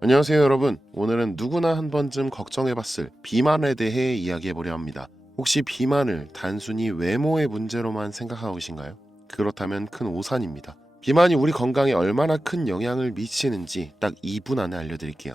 안녕하세요 여러분 오늘은 누구나 한 번쯤 걱정해봤을 비만에 대해 이야기해보려 합니다 혹시 비만을 단순히 외모의 문제로만 생각하고 계신가요? 그렇다면 큰 오산입니다 비만이 우리 건강에 얼마나 큰 영향을 미치는지 딱 2분 안에 알려드릴게요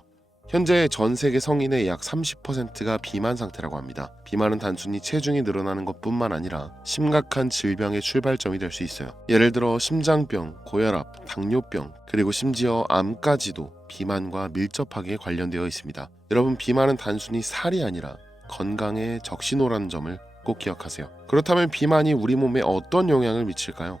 현재 전 세계 성인의 약 30%가 비만 상태라고 합니다. 비만은 단순히 체중이 늘어나는 것뿐만 아니라 심각한 질병의 출발점이 될 수 있어요. 예를 들어 심장병, 고혈압, 당뇨병, 그리고 심지어 암까지도 비만과 밀접하게 관련되어 있습니다. 여러분 비만은 단순히 살이 아니라 건강의 적신호라는 점을 꼭 기억하세요. 그렇다면 비만이 우리 몸에 어떤 영향을 미칠까요?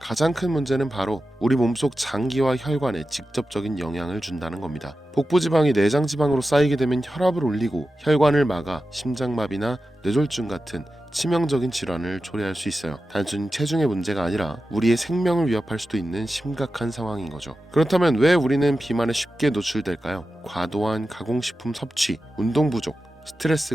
가장 큰 문제는 바로 우리 몸속 장기와 혈관에 직접적인 영향을 준다는 겁니다. 복부 지방이 내장 지방으로 쌓이게 되면 혈압을 올리고 혈관을 막아 심장마비나 뇌졸중 같은 치명적인 질환을 초래할 수 있어요. 단순히 체중의 문제가 아니라 우리의 생명을 위협할 수도 있는 심각한 상황인 거죠. 그렇다면 왜 우리는 비만에 쉽게 노출될까요? 과도한 가공식품 섭취, 운동 부족, 스트레스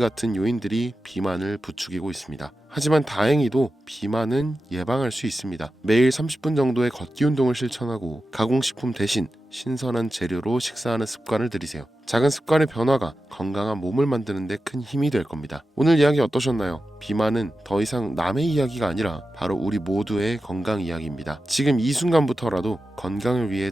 같은 요인들이 비만을 부추기고 있습니다. 하지만 다행히도 비만은 예방할 수 있습니다. 매일 30분 정도의 걷기 운동을 실천하고 가공식품 대신 신선한 재료로 식사하는 습관을 들이세요. 작은 습관의 변화가 건강한 몸을 만드는 데 큰 힘이 될 겁니다. 오늘 이야기 어떠셨나요? 비만은 더 이상 남의 이야기가 아니라 바로 우리 모두의 건강 이야기입니다. 지금 이 순간부터라도 건강을 위해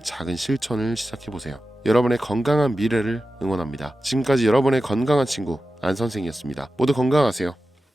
작은 실천을 시작해 보세요. 여러분의 건강한 미래를 응원합니다. 지금까지 여러분의 건강한 친구 안 선생이었습니다. 모두 건강하세요.